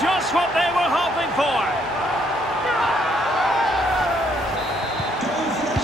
Just what they were hoping for.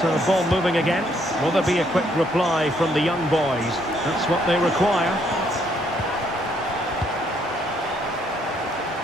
So the ball moving again. Will there be a quick reply from the young boys? That's what they require.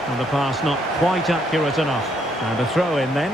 And the pass not quite accurate enough. And a throw in then.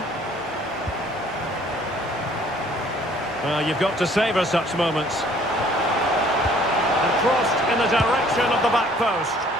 Well, you've got to savour such moments. And crossed in the direction of the back post.